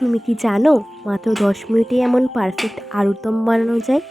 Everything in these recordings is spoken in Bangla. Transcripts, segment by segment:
তুমি কি জানো, মাত্র দশ মিনিটে এমন পারফেক্ট আলুর দম বানানো যায়?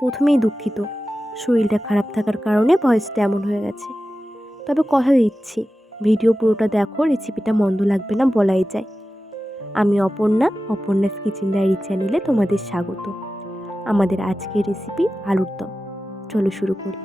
প্রথমেই দুঃখিত। শরীরটা খারাপ থাকার কারণে ভয়েসটা এমন হয়ে গেছে। তবে কথা দিচ্ছি ভিডিও পুরোটা দেখো রেসিপিটা মন্দ লাগবে না বলাই যায়। আমি অপর্ণা, অপর্ণাস কিচেন ডায়েরি চ্যানেলে তোমাদের স্বাগত। আমাদের আজকের রেসিপি আলুর দম চলো শুরু করি।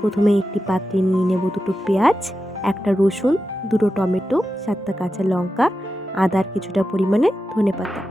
প্রথমে একটি পাত্রে নিয়ে নেব দুটো পেঁয়াজ, একটা রসুন, দুটো টমেটো, সাতটা কাঁচা লঙ্কা আদার কিছুটা পরিমাণে ধনে পাতা।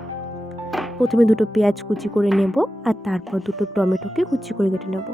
প্রথমে দুটো পেঁয়াজ কুচি করে নেব আর তারপর দুটো টমেটোকে কুচি করে কেটে নেব।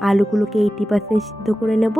আলুগুলোকে এইটি পার্সেন্ট সিদ্ধ করে নেব।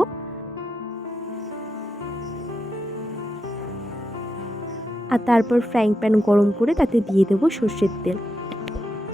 আর তারপর ফ্রাইং প্যান গরম করে তাতে দিয়ে দেবো সর্ষের তেল।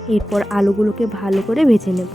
এরপর আলুগুলোকে ভালো করে ভেজে নেব।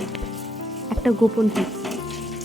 একটা গোপন টিপস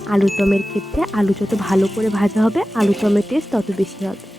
আলুর দমের ক্ষেত্রে আলু যত ভালো করে ভাজা হবে আলু দমের টেস্ট তত বেশি হবে।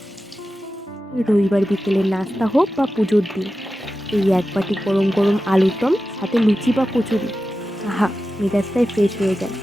রবিবার বিকেলে নাস্তা হোক বা পুজোর দিন। এই এক বাটি গরম গরম আলুর দম, সাথে লুচি বা কচুরি। আহা মেজাজটাই ফ্রেশ হয়ে যায়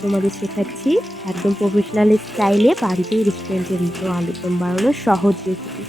তোমাদের শেখাচ্ছি, একদম প্রফেশনাল স্টাইলে বাড়িতেই রেস্টুরেন্টের মতো আলুর দম বানানোর সহজ রেসিপি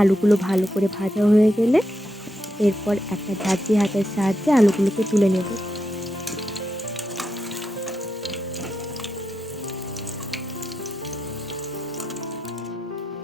আলুগুলো ভালো করে ভাজা হয়ে গেলে, এরপর একটা ঝাঁঝি হাতের সাহায্যে আলুগুলোকে তুলে নেব।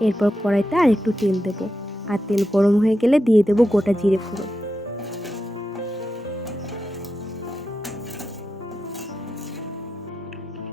এরপর কড়াইতে আর একটু তেল দেবো। আর তেল গরম হয়ে গেলে দিয়ে দেবো গোটা জিরে ফুড়ো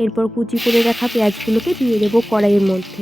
এরপর কুচি করে রাখা পেঁয়াজগুলোকে দিয়ে দেবো কড়াইয়ের মধ্যে।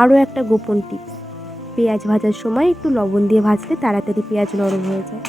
আরও একটা গোপন টিপস পেঁয়াজ ভাজার সময় একটু লবণ দিয়ে ভাজলে তাড়াতাড়ি পেঁয়াজ নরম হয়ে যায়।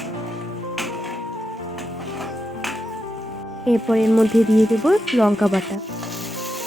এরপর এর মধ্যে দিয়ে দেবো লঙ্কা বাটা।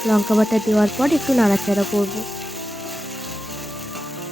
লঙ্কা বাটা দেওয়ার পর একটু নাড়াচাড়া করব।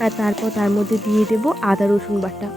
আর তারপর তার মধ্যে দিয়ে দেব আদা রসুন বাটা।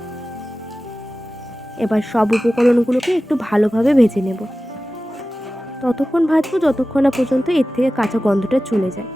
এবার সব উপকরণগুলোকে একটু ভালোভাবে ভেজে নেব। ততক্ষণ ভাজবো যতক্ষণ না পর্যন্ত এর থেকে কাঁচা গন্ধটা চলে যায়।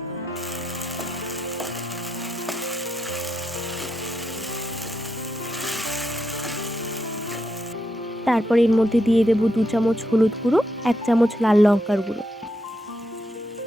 তারপর এর মধ্যে দিয়ে দেব দু চামচ হলুদ গুঁড়ো, এক চামচ লাল লঙ্কার গুঁড়ো।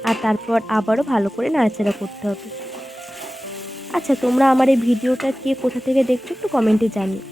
আর তারপর আবারও ভালো করে নাড়াচাড়া করতে হবে। আচ্ছা তোমরা আমার এই ভিডিওটা কে কোথা থেকে দেখছ একটু কমেন্টে জানিও।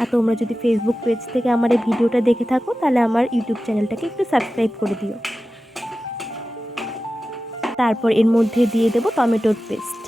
আর তোমরা যদি ফেসবুক পেজ থেকে আমার এই ভিডিওটা দেখে থাকো, তাহলে আমার ইউটিউব চ্যানেলটাকে একটু সাবস্ক্রাইব করে দিও। তারপর এর মধ্যে দিয়ে দেবো টমেটোর পেস্ট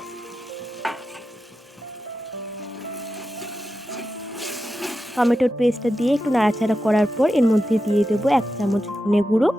টমেটোর পেস্টটা দিয়ে একটু নাড়াচাড়া করার পর এর মধ্যে দিয়ে দেবো এক চামচ ধনে গুঁড়ো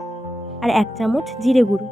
আর এক চামচ জিরে গুঁড়ো।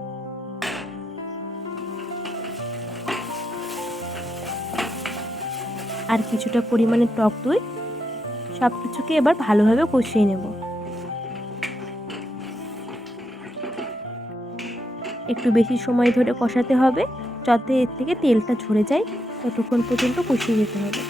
আর কিছুটা পরিমাণে টক দই সব কিছুকে এবার ভালোভাবে কষিয়ে নেব। একটু বেশি সময় ধরে কষাতে হবে, যাতে এর থেকে তেলটা ঝরে যায়, ততক্ষণ পর্যন্ত কষিয়ে যেতে হবে।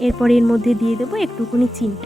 এরপর এর মধ্যে দিয়ে দেবো একটুখানি চিনি।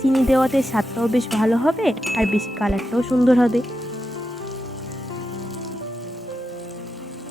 চিনি দেওয়াতে স্বাদটাও বেশ ভালো হবে আর বেশ কালারটাও সুন্দর হবে।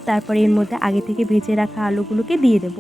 তারপর এর মধ্যে আগে থেকে ভেজে রাখা আলুগুলোকে দিয়ে দেব।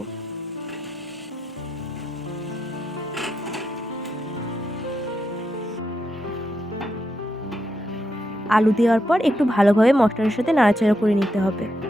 আলু দেওয়ার পর একটু ভালোভাবে মশলার সাথে নাড়াচাড়া করে নিতে হবে।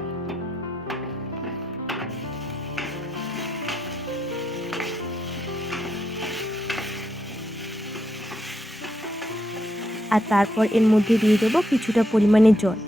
আর তারপর এর মধ্যে দিয়ে দেবো কিছুটা পরিমাণে জল।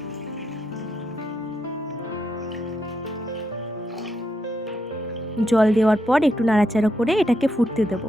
জল দেওয়ার পর একটু নাড়াচাড়া করে এটাকে ফুটতে দেব।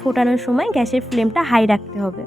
ফোটানোর সময় গ্যাসের ফ্লেমটা হাই রাখতে হবে।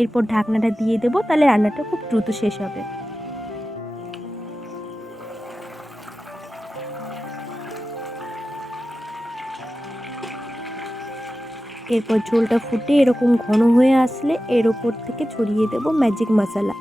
এরপর ঢাকনাটা দিয়ে দেবো, তাহলে রান্নাটা খুব দ্রুত শেষ হবে। এরপর ঝোলটা ফুটে এরকম ঘন হয়ে আসলে এর ওপর থেকে ছড়িয়ে দেব ম্যাজিক মশলা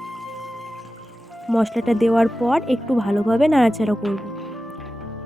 মশলাটা দেওয়ার পর একটু ভালোভাবে নাড়াচাড়া করব,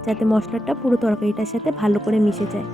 যাতে মশলাটা পুরো তরকারিটার সাথে ভালো করে মিশে যায়।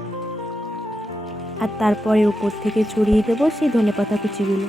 আর তারপরে ওপর থেকে ছড়িয়ে দেবো সেই ধনেপাতা কুচিগুলো।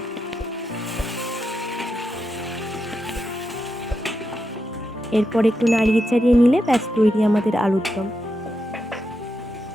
এরপর একটু নাড়িয়ে চাড়িয়ে নিলে ব্যাস তৈরি আমাদের আলুর দম।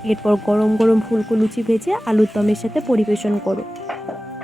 এরপর গরম গরম ফুলকো লুচি ভেজে আলুর দমের সাথে পরিবেশন করো।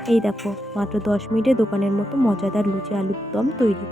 এই দেখো, মাত্র দশ মিনিটে দোকানের মতো মজাদার লুচি আলুর দম তৈরি।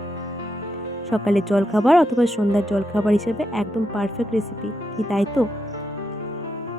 সকালের জলখাবার অথবা সন্ধ্যার জলখাবার হিসেবে একদম পারফেক্ট রেসিপি কি তাই তো?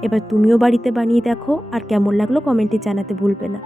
এবার তুমিও বাড়িতে বানিয়ে দেখো আর কেমন লাগল কমেন্টে জানাতে ভুলবে না।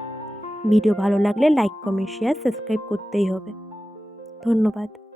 ভিডিও ভালো লাগলে লাইক কমেন্ট শেয়ার সাবস্ক্রাইব করতেই হবে। ধন্যবাদ।